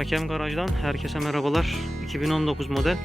Hakem Garaj'dan herkese merhabalar. 2019 model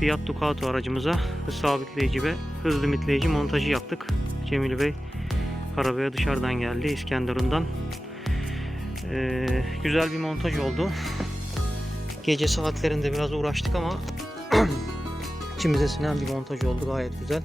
Fiat Ducato aracımıza hız sabitleyici ve hız limitleyici montajı yaptık. Cemil Bey arabaya dışarıdan geldi İskenderun'dan. Ee, güzel bir montaj oldu. Gece saatlerinde biraz uğraştık ama içimize sinen bir montaj oldu gayet güzel.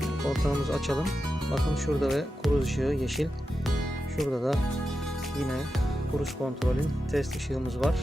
Şimdi kontağımızı açalım. Bakın şurada ve kruz ışığı yeşil. Şurada da yine kruz kontrolün test ışığımız var.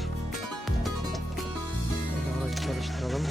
Şöyle aracı çalıştıralım.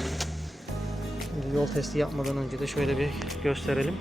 Şimdi yol testi yapmadan önce de şöyle bir gösterelim.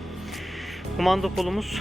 Kumanda kolumuz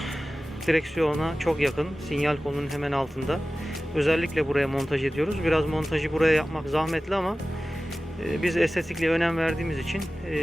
direksiyona çok yakın. Sinyal kolunun hemen altında. Özellikle buraya montaj ediyoruz. Biraz montajı buraya yapmak zahmetli ama e, biz estetikliğe önem verdiğimiz için e,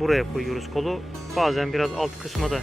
buraya koyuyoruz kolu. Bazen biraz alt kısma da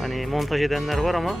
hani montaj edenler var ama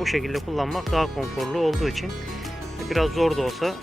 bu şekilde kullanmak daha konforlu olduğu için biraz zor da olsa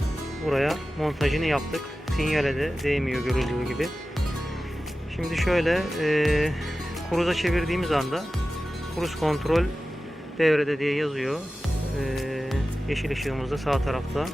buraya montajını yaptık. Sinyale de değmiyor görüldüğü gibi. Şimdi şöyle e, kuruza çevirdiğimiz anda kruz kontrol devrede diye yazıyor. E, yeşil ışığımız da sağ tarafta.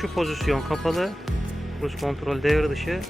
Şu pozisyon kapalı. Kruz kontrol devre dışı.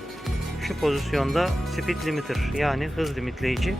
Şu pozisyonda speed limiter yani hız limitleyici.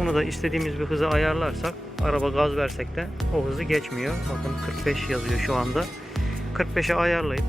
Bunu da istediğimiz bir hıza ayarlarsak araba gaz versek de o hızı geçmiyor. Bakın 45 yazıyor şu anda. 45'e ayarlayıp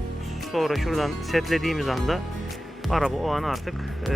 sonra şuradan setlediğimiz anda araba o an artık eee,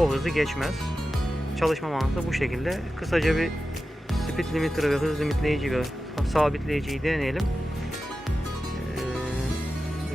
o hızı geçmez. Çalışma mantığı bu şekilde. Kısaca bir speed limiter ve hız limitleyici ve sabitleyiciyi deneyelim. Eee,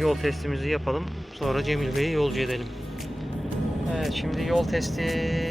yol testimizi yapalım. Sonra Cemil Bey'i yolcu edelim. Evet şimdi yol testi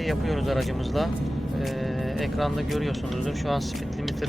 yapıyoruz aracımızla. Ee, ekranda görüyorsunuzdur. Şu an speed limiter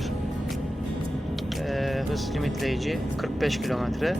ee, hız limitleyici 45 kilometre.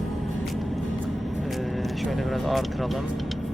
Ee, şöyle biraz artıralım.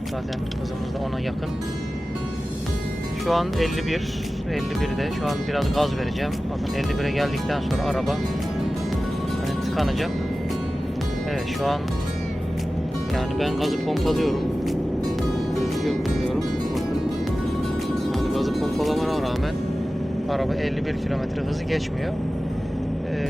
Zaten hızımız da ona yakın. Şu an 51. 51'de. Şu an biraz gaz vereceğim. Bakın 51'e geldikten sonra araba hani tıkanacak. Evet şu an yani ben gazı pompalıyorum. Gözüküyor bilmiyorum. Gazı pompalamana rağmen araba 51 kilometre hızı geçmiyor. Ee,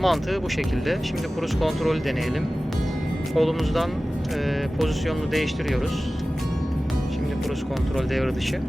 mantığı bu şekilde. Şimdi kruz kontrolü deneyelim. Kolumuzdan e, pozisyonunu değiştiriyoruz. Şimdi kruz kontrol devre dışı.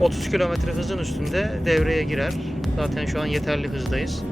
30 kilometre hızın üstünde devreye girer. Zaten şu an yeterli hızdayız.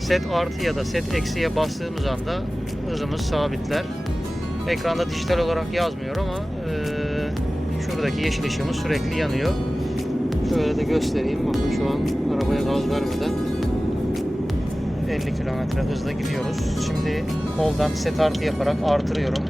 Set artı ya da set eksiye bastığımız anda hızımız sabitler. Ekranda dijital olarak yazmıyor ama e, şuradaki yeşil ışığımız sürekli yanıyor. Şöyle de göstereyim. Bakın şu an arabaya gaz vermeden 50 kilometre hızla gidiyoruz. Şimdi koldan set artı yaparak artırıyorum.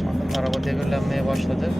Bakın araba devirlenmeye başladı.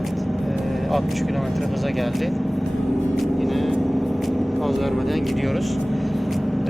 Evet, e, 60 kilometre hıza geldi. Yine gaz vermeden gidiyoruz.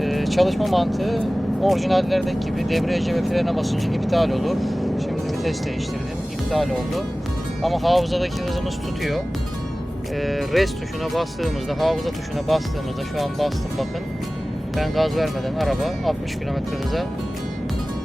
E, çalışma mantığı orijinallerdeki gibi debriyaja ve frene basınca iptal olur. Şimdi vites değiştirdim. iptal oldu. Ama hafızadaki hızımız tutuyor. Ee, res tuşuna bastığımızda, hafıza tuşuna bastığımızda şu an bastım bakın. Ben gaz vermeden araba 60 km hıza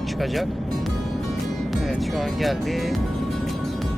çıkacak. Evet şu an geldi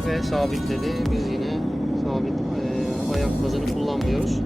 ve sabitledi. Biz yine sabit e, ayak gazını kullanmıyoruz.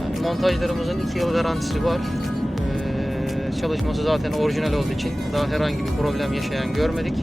Yani montajlarımızın 2 yıl garantisi var. Ee, çalışması zaten orijinal olduğu için daha herhangi bir problem yaşayan görmedik.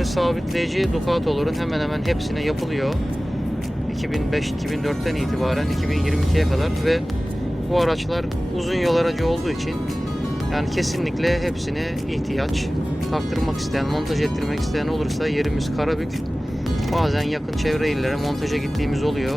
Hız sabitleyici Ducato'ların hemen hemen hepsine yapılıyor. 2005-2004'ten itibaren 2022'ye kadar ve bu araçlar uzun yol aracı olduğu için yani kesinlikle hepsine ihtiyaç. Taktırmak isteyen, montaj ettirmek isteyen olursa yerimiz Karabük. Bazen yakın çevre illere montaja gittiğimiz oluyor.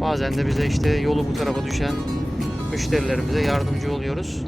Bazen de bize işte yolu bu tarafa düşen müşterilerimize yardımcı oluyoruz.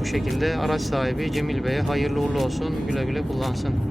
Bu şekilde araç sahibi Cemil Bey'e hayırlı uğurlu olsun. Güle güle kullansın.